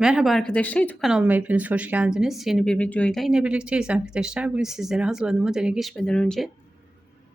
Merhaba arkadaşlar YouTube kanalıma hepiniz hoş geldiniz. Yeni bir videoyla yine birlikteyiz arkadaşlar. Bugün sizlere hazırladığım modele geçmeden önce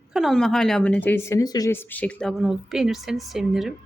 kanalıma hala abone değilseniz ücretsiz bir şekilde abone olup beğenirseniz sevinirim.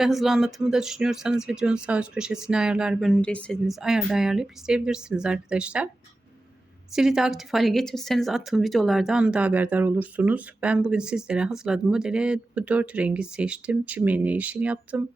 Ve hızlı anlatımı da düşünüyorsanız videonun sağ üst köşesine ayarlar bölümünde istediğiniz ayarda ayarlayıp izleyebilirsiniz arkadaşlar. Zili de aktif hale getirirseniz attığım videolarda anında haberdar olursunuz. Ben bugün sizlere hazırladığım modele bu dört rengi seçtim. Çimenli yeşil yaptım.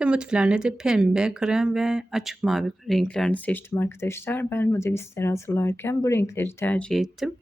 Ve motiflerine de pembe, krem ve açık mavi renklerini seçtim arkadaşlar. Ben model listleri hazırlarken bu renkleri tercih ettim.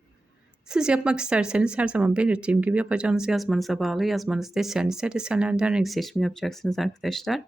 Siz yapmak isterseniz her zaman belirttiğim gibi yapacağınız yazmanıza bağlı. Yazmanız desen ise desenlerden renk seçimi yapacaksınız arkadaşlar.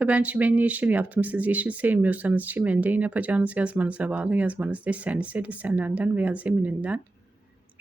Ve ben çimenli yeşil yaptım. Siz yeşil sevmiyorsanız çimende yapacağınız yazmanıza bağlı. Yazmanız desen ise desenlerden veya zemininden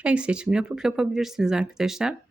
renk seçimi yapıp yapabilirsiniz arkadaşlar.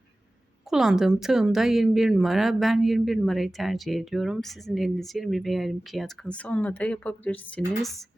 Kullandığım tığımda 21 numara. Ben 21 numarayı tercih ediyorum. Sizin eliniz 20 veya 22 yatkınsa onunla da yapabilirsiniz.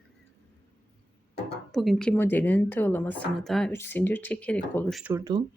Bugünkü modelin tığlamasını da 3 zincir çekerek oluşturdum.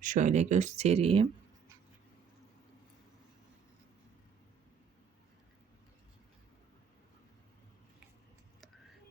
Şöyle göstereyim.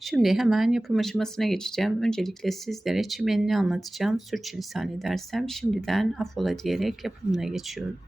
Şimdi hemen yapım aşamasına geçeceğim. Öncelikle sizlere çimenini anlatacağım. Sürçülisan edersem şimdiden afola diyerek yapımına geçiyorum.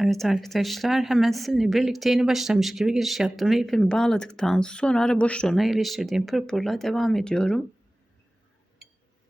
Evet arkadaşlar hemen sizinle birlikte yeni başlamış gibi giriş yaptım ve ipimi bağladıktan sonra ara boşluğuna yerleştirdiğim pırpırla devam ediyorum.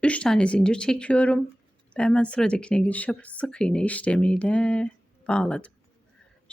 3 tane zincir çekiyorum. Ve hemen sıradakine giriş yapıp sık iğne işlemiyle bağladım.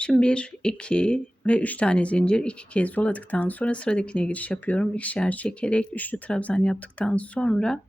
Şimdi 1, 2 ve 3 tane zincir iki kez doladıktan sonra sıradakine giriş yapıyorum. İkişer çekerek üçlü trabzan yaptıktan sonra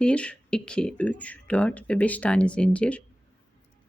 1, 2, 3, 4 ve 5 tane zincir.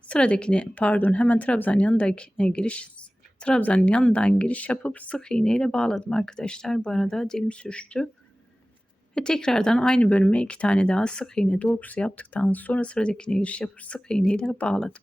Sıradakine pardon hemen trabzan yanındakine giriş trabzanın yanından giriş yapıp sık iğne ile bağladım arkadaşlar. Bu arada dilim sürçtü. Ve tekrardan aynı bölüme iki tane daha sık iğne dolgusu yaptıktan sonra sıradakine giriş yapıp sık iğne ile bağladım.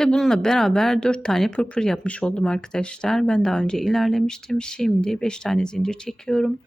Ve bununla beraber 4 tane pırpır yapmış oldum arkadaşlar. Ben daha önce ilerlemiştim. Şimdi 5 tane zincir çekiyorum.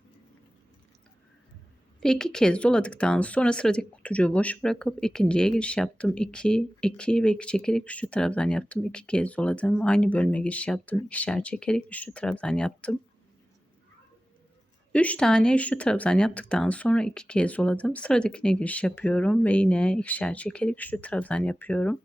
Ve iki kez doladıktan sonra sıradaki kutucuğu boş bırakıp ikinciye giriş yaptım. 2, 2 ve 2 çekerek üçlü trabzan yaptım. 2 kez doladım. Aynı bölüme giriş yaptım. İkişer çekerek üçlü trabzan yaptım. 3 tane üçlü trabzan yaptıktan sonra 2 kez doladım. Sıradakine giriş yapıyorum ve yine ikişer çekerek üçlü trabzan yapıyorum.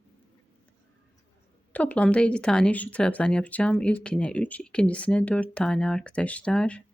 Toplamda 7 tane şu trabzan yapacağım. İlkine 3, ikincisine 4 tane arkadaşlar.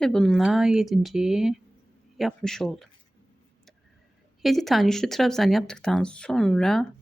Ve bununla 7.yi yapmış oldum. 7 tane üçlü trabzan yaptıktan sonra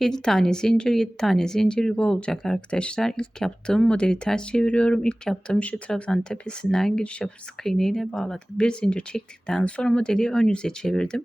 7 tane zincir 7 tane zincir yuva olacak arkadaşlar. İlk yaptığım modeli ters çeviriyorum. İlk yaptığım şu trabzan tepesinden giriş yapıp sık bağladım. Bir zincir çektikten sonra modeli ön yüze çevirdim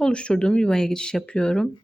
oluşturduğum yuvaya giriş yapıyorum.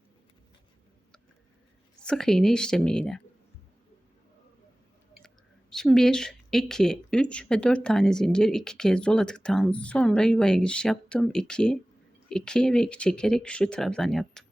Sık iğne işlemiyle. Şimdi 1, 2, 3 ve 4 tane zincir iki kez doladıktan sonra yuvaya giriş yaptım. 2, 2 ve 2 çekerek üçlü trabzan yaptım.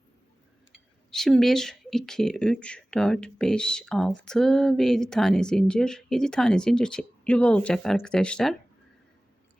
Şimdi 1, 2, 3, 4, 5, 6 ve 7 tane zincir. 7 tane zincir yuva olacak arkadaşlar.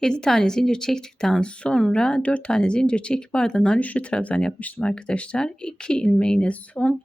7 tane zincir çektikten sonra 4 tane zincir çekip ardından üçlü trabzan yapmıştım arkadaşlar. 2 ilmeğine son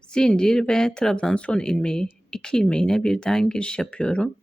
zincir ve trabzanın son ilmeği 2 ilmeğine birden giriş yapıyorum.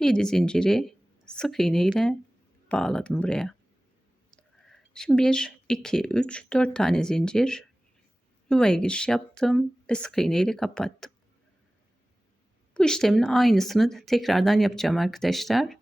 7 zinciri sık iğne ile bağladım buraya. Şimdi 1, 2, 3, 4 tane zincir yuvaya giriş yaptım ve sık iğne ile kapattım. Bu işlemin aynısını tekrardan yapacağım arkadaşlar.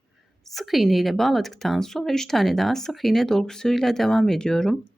Sık iğne ile bağladıktan sonra 3 tane daha sık iğne dolgusuyla devam ediyorum.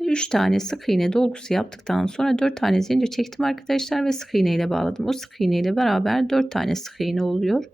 3 tane sık iğne dolgusu yaptıktan sonra 4 tane zincir çektim arkadaşlar ve sık iğne ile bağladım. O sık iğne ile beraber 4 tane sık iğne oluyor.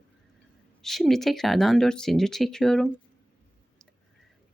Şimdi tekrardan 4 zincir çekiyorum.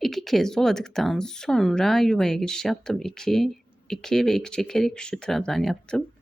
2 kez doladıktan sonra yuvaya giriş yaptım. 2 2 ve 2 çekerek üçlü trabzan yaptım.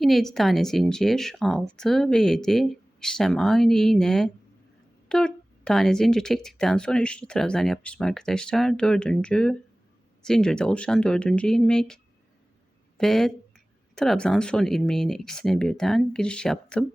Yine 7 tane zincir 6 ve 7 işlem aynı yine 4 tane zincir çektikten sonra üçlü trabzan yapmıştım arkadaşlar. Dördüncü zincirde oluşan dördüncü ilmek ve trabzan son ilmeğini ikisine birden giriş yaptım.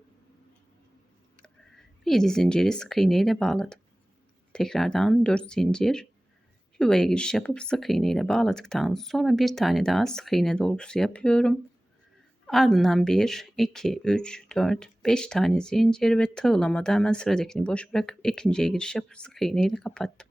7 zinciri sık iğne ile bağladım. Tekrardan 4 zincir Yuvaya giriş yapıp sık iğne ile bağladıktan sonra bir tane daha sık iğne dolgusu yapıyorum. Ardından 1, 2, 3, 4, 5 tane zincir ve tığlamada hemen sıradakini boş bırakıp ikinciye giriş yapıp sık iğne ile kapattım.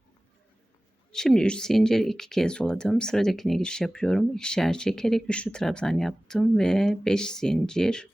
Şimdi 3 zincir 2 kez doladım. Sıradakine giriş yapıyorum. İkişer çekerek üçlü trabzan yaptım ve 5 zincir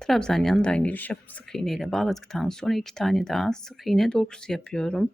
trabzan yanından giriş yapıp sık iğne ile bağladıktan sonra iki tane daha sık iğne dolgusu yapıyorum.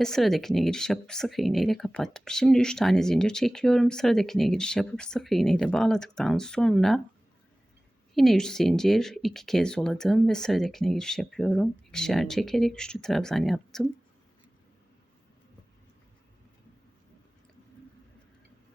Ve sıradakine giriş yapıp sık iğne ile kapattım. Şimdi 3 tane zincir çekiyorum. Sıradakine giriş yapıp sık iğne ile bağladıktan sonra yine 3 zincir 2 kez doladım ve sıradakine giriş yapıyorum. İkişer çekerek üçlü trabzan yaptım.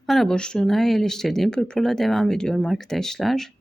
Ara boşluğuna yerleştirdiğim pırpırla devam ediyorum arkadaşlar.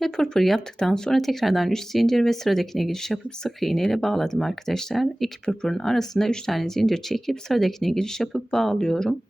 Ve pırpır yaptıktan sonra tekrardan 3 zincir ve sıradakine giriş yapıp sık iğne ile bağladım arkadaşlar. İki pırpırın arasında 3 tane zincir çekip sıradakine giriş yapıp bağlıyorum.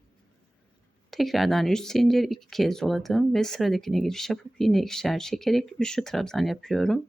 Tekrardan 3 zincir 2 kez doladım ve sıradakine giriş yapıp yine ikişer çekerek üçlü trabzan yapıyorum.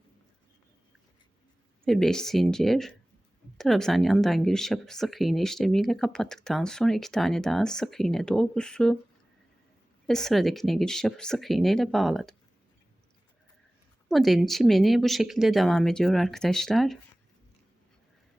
Ve 5 zincir trabzan yanından giriş yapıp sık iğne işlemiyle kapattıktan sonra iki tane daha sık iğne dolgusu ve sıradakine giriş yapıp sık iğne ile bağladım. Modelin çimeni bu şekilde devam ediyor arkadaşlar.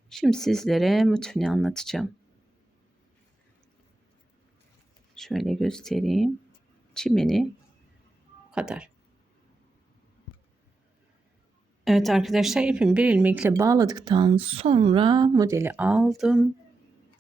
Şimdi sizlere motifini anlatacağım. Şöyle göstereyim. Çimeni bu kadar. Evet arkadaşlar ipimi bir ilmekle bağladıktan sonra modeli aldım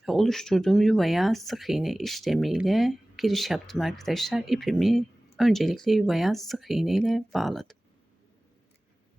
ve oluşturduğum yuvaya sık iğne işlemiyle giriş yaptım arkadaşlar. İpimi öncelikle yuvaya sık iğne ile bağladım.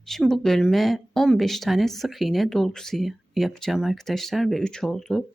Şimdi bu bölüme 15 tane sık iğne dolgusu yapacağım arkadaşlar ve 3 oldu.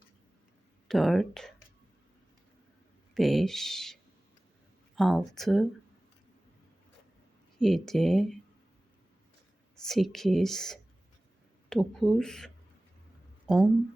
4 5 6 7 8 9 10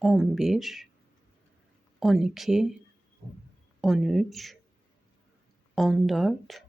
11 12 13 14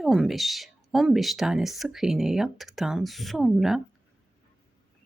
ve 15 15 tane sık iğne yaptıktan sonra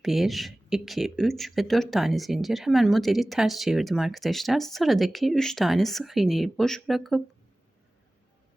1, 2, 3 ve 4 tane zincir. Hemen modeli ters çevirdim arkadaşlar. Sıradaki 3 tane sık iğneyi boş bırakıp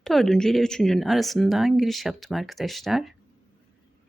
4. ile 3.'ünün arasından giriş yaptım arkadaşlar.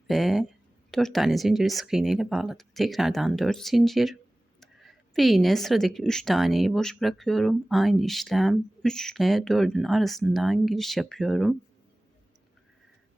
Ve 4 tane zinciri sık iğne ile bağladım. Tekrardan 4 zincir. Ve yine sıradaki 3 taneyi boş bırakıyorum. Aynı işlem 3 ile 4'ün arasından giriş yapıyorum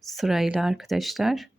sırayla arkadaşlar.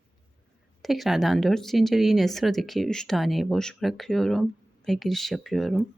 Tekrardan 4 zincir yine sıradaki 3 taneyi boş bırakıyorum ve giriş yapıyorum.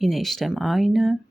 Yine işlem aynı.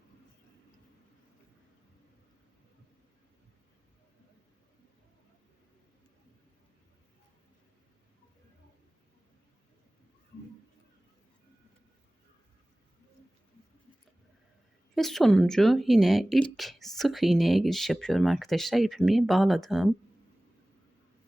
Sonuncu yine ilk sık iğneye giriş yapıyorum arkadaşlar. İpimi bağladığım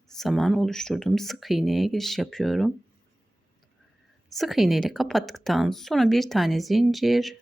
zaman oluşturduğum sık iğneye giriş yapıyorum. Sık iğne ile kapattıktan sonra bir tane zincir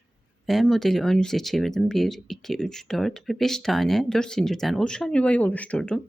ve modeli ön yüze çevirdim. 1, 2, 3, 4 ve 5 tane 4 zincirden oluşan yuvayı oluşturdum.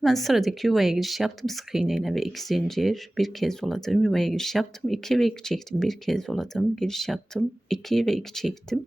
Hemen sıradaki yuvaya giriş yaptım sık iğne ile ve 2 zincir bir kez doladım. Yuvaya giriş yaptım. 2 ve 2 çektim. Bir kez doladım. Giriş yaptım. 2 ve 2 çektim.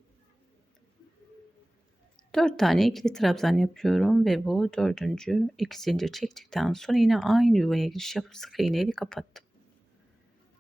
4 tane ikili trabzan yapıyorum ve bu dördüncü iki zincir çektikten sonra yine aynı yuvaya giriş yapıp sık iğne ile kapattım.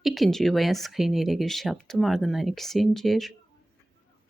İkinci yuvaya sık iğne ile giriş yaptım. Ardından iki zincir.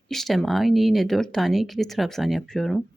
İşlem aynı yine 4 tane ikili trabzan yapıyorum.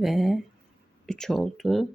Ve 3 oldu.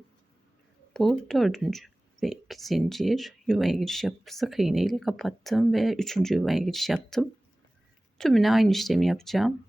Bu dördüncü ve iki zincir yuvaya giriş yapıp sık iğne ile kapattım ve üçüncü yuvaya giriş yaptım. Tümüne aynı işlemi yapacağım.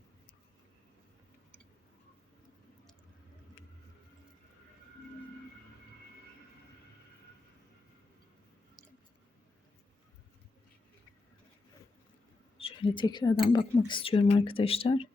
Şöyle tekrardan bakmak istiyorum arkadaşlar.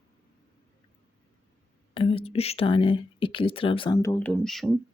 Evet 3 tane ikili trabzan doldurmuşum.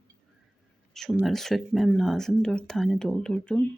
Şunları sökmem lazım. 4 tane doldurdum.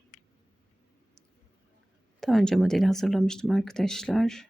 Daha önce modeli hazırlamıştım arkadaşlar.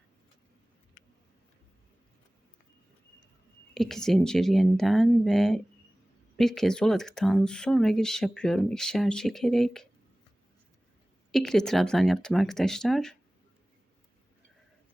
2 zincir yeniden ve bir kez doladıktan sonra giriş yapıyorum. ikişer çekerek. ikili trabzan yaptım arkadaşlar.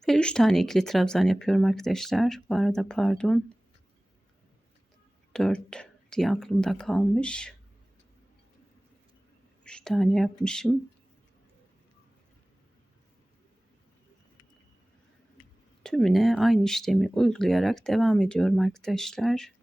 Ve 3 tane ikili trabzan yapıyorum arkadaşlar. Bu arada pardon. 4 diye aklımda kalmış. 3 tane yapmışım. Tümüne aynı işlemi uygulayarak devam ediyorum arkadaşlar.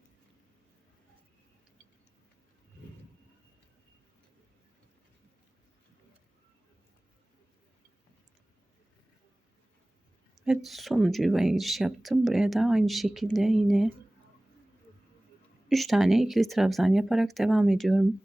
Evet sonuncu yuvaya giriş yaptım. Buraya da aynı şekilde yine 3 tane ikili trabzan yaparak devam ediyorum.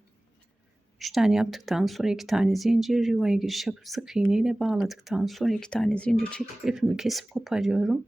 3 tane yaptıktan sonra 2 tane zincir yuvaya giriş yapıp sık iğne ile bağladıktan sonra 2 tane zincir çekip ipimi kesip koparıyorum.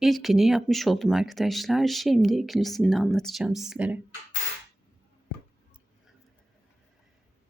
İlkini yapmış oldum arkadaşlar. Şimdi ikincisini anlatacağım sizlere.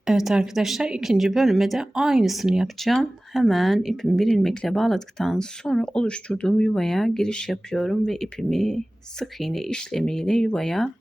Evet arkadaşlar ikinci bölüme de aynısını yapacağım. Hemen ipimi bir ilmekle bağladıktan sonra oluşturduğum yuvaya giriş yapıyorum ve ipimi sık iğne işlemiyle yuvaya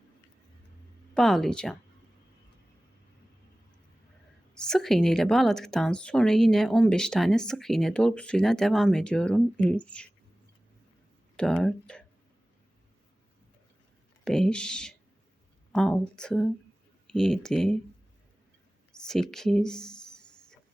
bağlayacağım. Sık iğne ile bağladıktan sonra yine 15 tane sık iğne dolgusuyla devam ediyorum. 3 4 5 6 7 8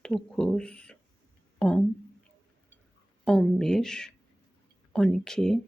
9 10 11 12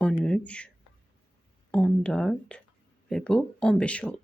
13 14 ve bu 15 oldu.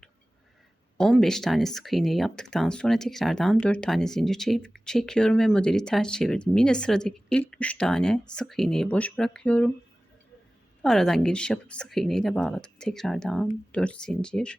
15 tane sık iğne yaptıktan sonra tekrardan 4 tane zincir çekiyorum ve modeli ters çevirdim. Yine sıradaki ilk 3 tane sık iğneyi boş bırakıyorum. Aradan giriş yapıp sık iğne ile bağladım. Tekrardan 4 zincir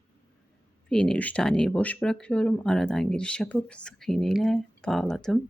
yine 3 taneyi boş bırakıyorum. Aradan giriş yapıp sık iğne ile bağladım.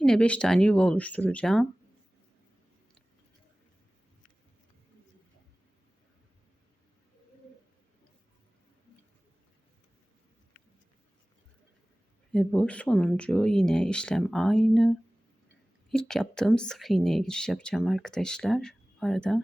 Yine 5 tane yuva oluşturacağım. Ve bu sonuncu yine işlem aynı. İlk yaptığım sık iğneye giriş yapacağım arkadaşlar. Arada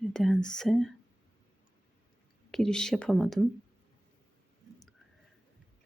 nedense giriş yapamadım.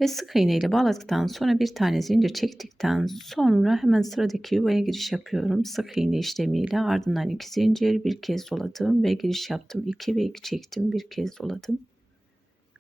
Ve sık iğne ile bağladıktan sonra bir tane zincir çektikten sonra hemen sıradaki yuvaya giriş yapıyorum. Sık iğne işlemiyle ardından iki zincir bir kez doladım ve giriş yaptım. 2 ve 2 çektim bir kez doladım.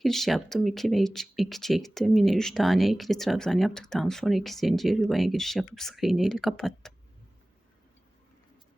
Giriş yaptım 2 ve 2 çektim. Yine 3 tane ikili trabzan yaptıktan sonra 2 zincir yuvaya giriş yapıp sık iğne ile kapattım.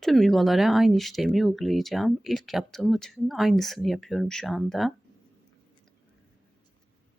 Tüm yuvalara aynı işlemi uygulayacağım. İlk yaptığım motifin aynısını yapıyorum şu anda.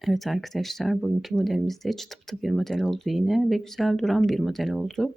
Evet arkadaşlar bugünkü modelimizde çıtı pıtı bir model oldu yine ve güzel duran bir model oldu.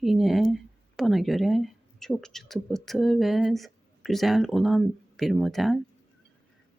Yine bana göre çok çıtı pıtı ve güzel olan bir model.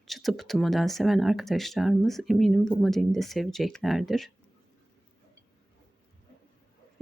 Çıtı pıtı model seven arkadaşlarımız eminim bu modelini de seveceklerdir.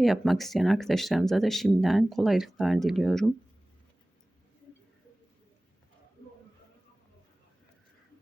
Ve yapmak isteyen arkadaşlarımıza da şimdiden kolaylıklar diliyorum.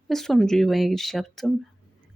Ve sonuncu yuvaya giriş yaptım.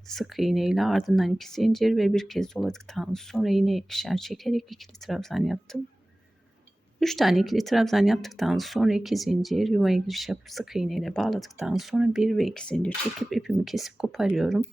Sık iğne ile ardından iki zincir ve bir kez doladıktan sonra yine ikişer çekerek ikili trabzan yaptım. 3 tane ikili trabzan yaptıktan sonra 2 zincir yuvaya giriş yapıp sık iğne ile bağladıktan sonra 1 ve 2 zincir çekip ipimi kesip koparıyorum.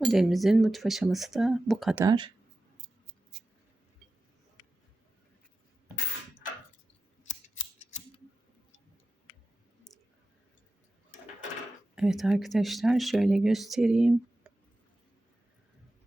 Modelimizin motif aşaması da bu kadar. Evet arkadaşlar şöyle göstereyim.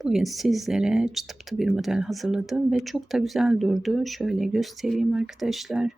Bugün sizlere çıtı pıtı bir model hazırladım ve çok da güzel durdu. Şöyle göstereyim arkadaşlar.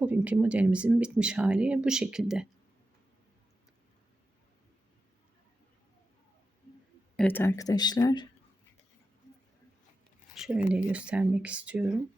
Bugünkü modelimizin bitmiş hali bu şekilde. Evet arkadaşlar. Şöyle göstermek istiyorum.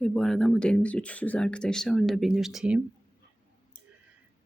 Ve bu arada modelimiz üçsüz arkadaşlar. Onu da belirteyim.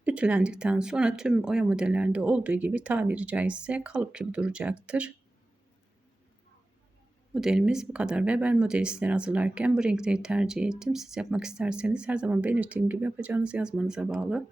Ütülendikten sonra tüm oya modellerinde olduğu gibi tabiri caizse kalıp gibi duracaktır. Modelimiz bu kadar ve ben model isimleri hazırlarken bu renkleri tercih ettim. Siz yapmak isterseniz her zaman belirttiğim gibi yapacağınız yazmanıza bağlı.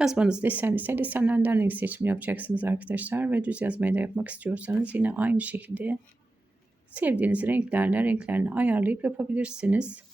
Yazmanız desen ise desenlerden renk seçimi yapacaksınız arkadaşlar. Ve düz yazmayı da yapmak istiyorsanız yine aynı şekilde sevdiğiniz renklerle renklerini ayarlayıp yapabilirsiniz.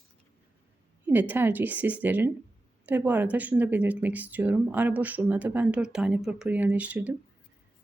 Yine tercih sizlerin. Ve bu arada şunu da belirtmek istiyorum. Ara boşluğuna da ben 4 tane pırpır yerleştirdim.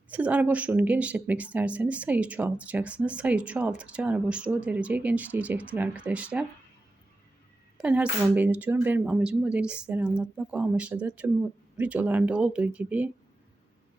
Siz ara boşluğunu genişletmek isterseniz sayıyı çoğaltacaksınız. Sayı çoğalttıkça ara boşluğu derece genişleyecektir arkadaşlar. Ben her zaman belirtiyorum. Benim amacım modeli sizlere anlatmak. O amaçla da tüm videolarımda olduğu gibi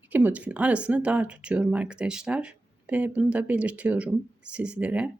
iki motifin arasını dar tutuyorum arkadaşlar. Ve bunu da belirtiyorum sizlere.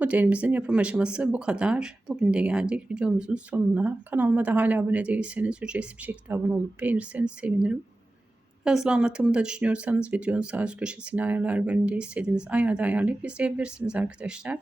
Modelimizin yapım aşaması bu kadar. Bugün de geldik videomuzun sonuna. Kanalıma da hala abone değilseniz ücretsiz bir şekilde abone olup beğenirseniz sevinirim. Hızlı anlatımı da düşünüyorsanız videonun sağ üst köşesine ayarlar bölümünde istediğiniz ayarda ayarlayıp izleyebilirsiniz arkadaşlar.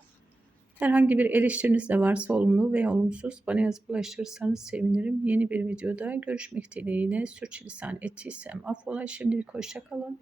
Herhangi bir eleştiriniz de varsa olumlu veya olumsuz bana yazıp ulaştırırsanız sevinirim. Yeni bir videoda görüşmek dileğiyle sürçülisan ettiysem affola. Şimdilik hoşçakalın.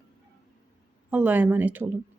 Allah'a emanet olun.